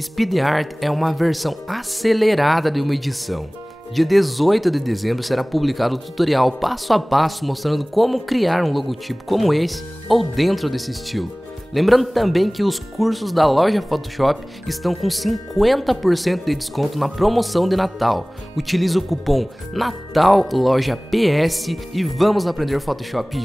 Speed Art é uma versão acelerada de uma edição. Dia 18 de dezembro será publicado o tutorial passo a passo mostrando como criar um logotipo como esse ou dentro desse estilo. Lembrando também que os cursos da loja Photoshop estão com 50% de desconto na promoção de Natal. Utilize o cupom NATALLOJAPS e vamos aprender Photoshop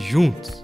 juntos!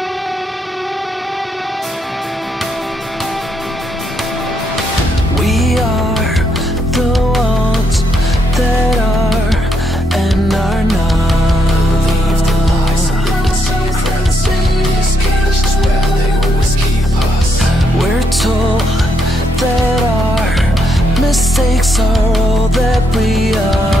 Mistakes are all that we are.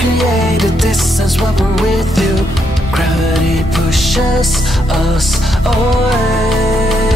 Create a distance when we're with you. Gravity pushes us away.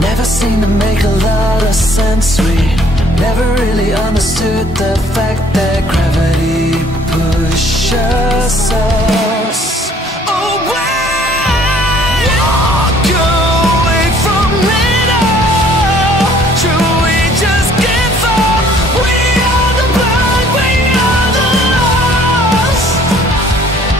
Never seemed to make a lot of sense. We never really understood the fact that gravity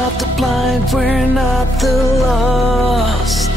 not the blind, we're not the lost.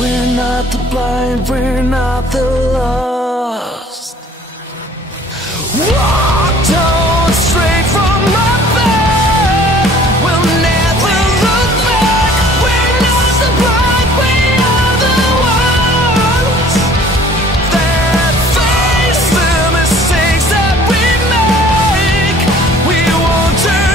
We're not the blind, we're not the lost.